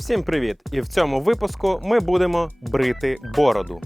Всім привіт! І в цьому випуску ми будемо брити бороду.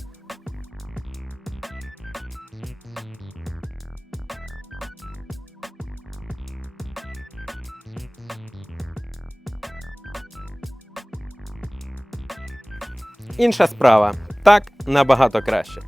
Інша справа. Так набагато краще.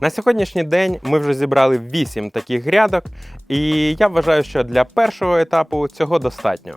На сьогоднішній день ми вже зібрали 8 таких грядок, і я вважаю, що для першого етапу цього достатньо.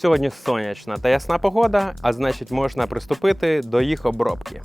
Сьогодні сонячна та ясна погода, а значить можна приступити до їх обробки.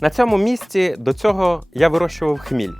На цьому місці до цього я вирощував хміль.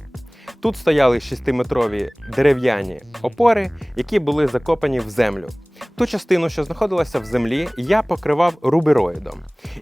Тут стояли 6-метрові дерев'яні опори, які були закопані в землю. Ту частину, що знаходилася в землі, я покривав рубероїдом.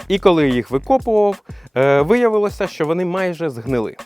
І коли їх викопував, е, виявилося, що вони майже згнили.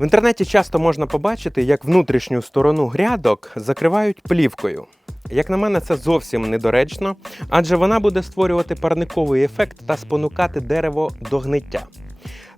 В інтернеті часто можна побачити, як внутрішню сторону грядок закривають плівкою. Як на мене, це зовсім недоречно, адже вона буде створювати парниковий ефект та спонукати дерево до гниття.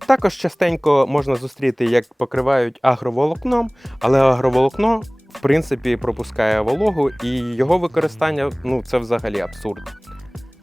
Також частенько можна зустріти, як покривають агроволокном, але агроволокно в принципі пропускає вологу, і його використання ну це взагалі абсурд.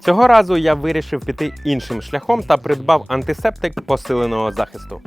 Цього разу я вирішив піти іншим шляхом та придбав антисептик посиленого захисту.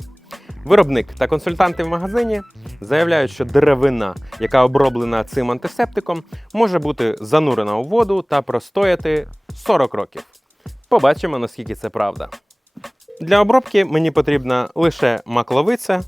Виробник та консультанти в магазині заявляють, що деревина, яка оброблена цим антисептиком, може бути занурена у воду та простояти 40 років. Побачимо, наскільки це правда. Для обробки мені потрібна лише макловиця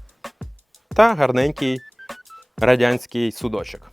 та гарненький радянський судочок.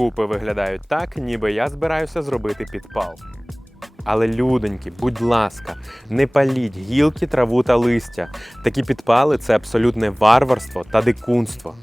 купи виглядають так, ніби я збираюся зробити підпал. Але, людоньки, будь ласка, не паліть гілки, траву та листя. Такі підпали це абсолютне варварство та дикунство.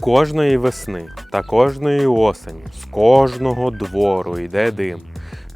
Кожної весни та кожної осені з кожного двору йде дим.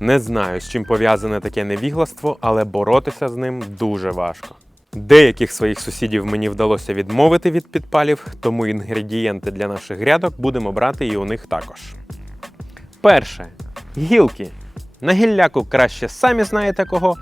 Не знаю, з чим пов'язане таке невігластво, але боротися з ним дуже важко. Деяких своїх сусідів мені вдалося відмовити від підпалів, тому інгредієнти для наших грядок будемо брати і у них також. Перше гілки. На гілляку краще самі знаєте кого,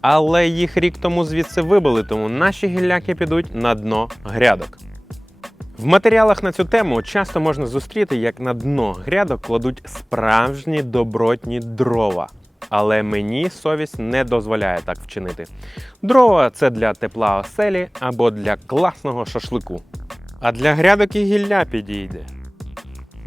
але їх рік тому звідси вибили, тому наші гілляки підуть на дно грядок. В матеріалах на цю тему часто можна зустріти, як на дно грядок кладуть справжні добротні дрова. Але мені совість не дозволяє так вчинити. Дрова це для тепла оселі або для класного шашлику. А для грядок і гілля підійде.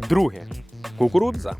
Друге кукурудза.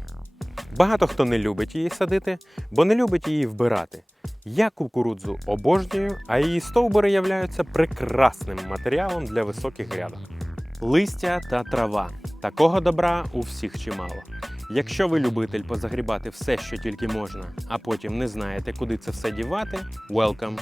Багато хто не любить її садити, бо не любить її вбирати. Я кукурудзу обожнюю, а її стовбури являються прекрасним матеріалом для високих грядок. Листя та трава. Такого добра у всіх чимало. Якщо ви любитель позагрібати все, що тільки можна, а потім не знаєте, куди це все дівати, welcome.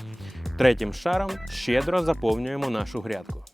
Третім шаром щедро заповнюємо нашу грядку.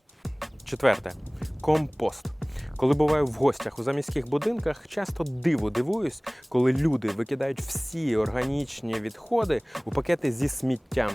Четверте компост. Коли буваю в гостях у заміських будинках, часто диву дивуюсь, коли люди викидають всі органічні відходи у пакети зі сміттям.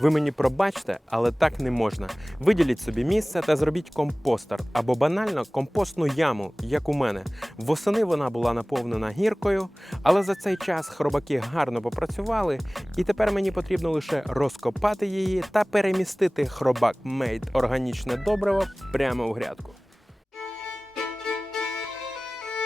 Ви мені пробачте, але так не можна. Виділіть собі місце та зробіть компостер або банально компостну яму, як у мене. Восени вона була наповнена гіркою, але за цей час хробаки гарно попрацювали, і тепер мені потрібно лише розкопати її та перемістити хробак мейд органічне добриво прямо у грядку.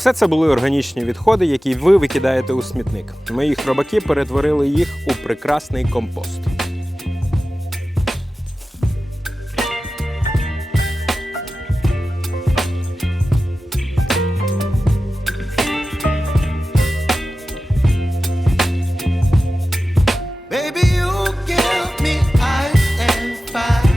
Все це були органічні відходи, які ви викидаєте у смітник. Мої хробаки перетворили їх у прекрасний компост.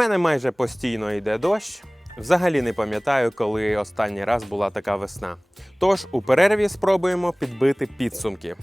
Мене майже постійно йде дощ. Взагалі не пам'ятаю, коли останній раз була така весна. Тож у перерві спробуємо підбити підсумки.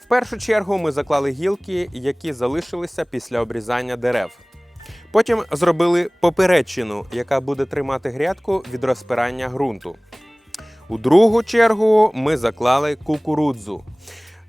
В першу чергу ми заклали гілки, які залишилися після обрізання дерев. Потім зробили попередчину, яка буде тримати грядку від розпирання ґрунту. У другу чергу ми заклали кукурудзу.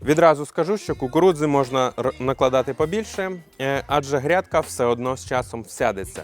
Відразу скажу, що кукурудзи можна накладати побільше, е, адже грядка все одно з часом всядеться.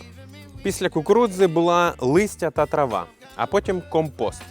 Після кукурудзи була листя та трава, а потім компост.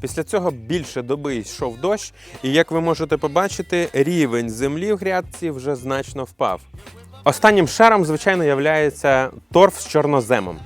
Після цього більше доби йшов дощ, і як ви можете побачити, рівень землі в грядці вже значно впав. Останнім шаром, звичайно, являється торф з чорноземом.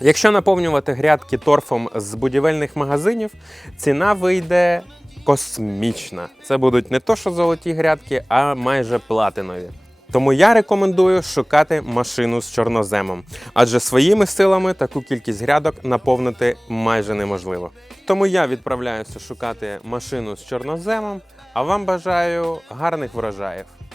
Якщо наповнювати грядки торфом з будівельних магазинів, ціна вийде космічна. Це будуть не то, що золоті грядки, а майже платинові. Тому я рекомендую шукати машину з чорноземом, адже своїми силами таку кількість грядок наповнити майже неможливо. Тому я відправляюся шукати машину з чорноземом, а вам бажаю гарних врожаїв.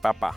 Па-па!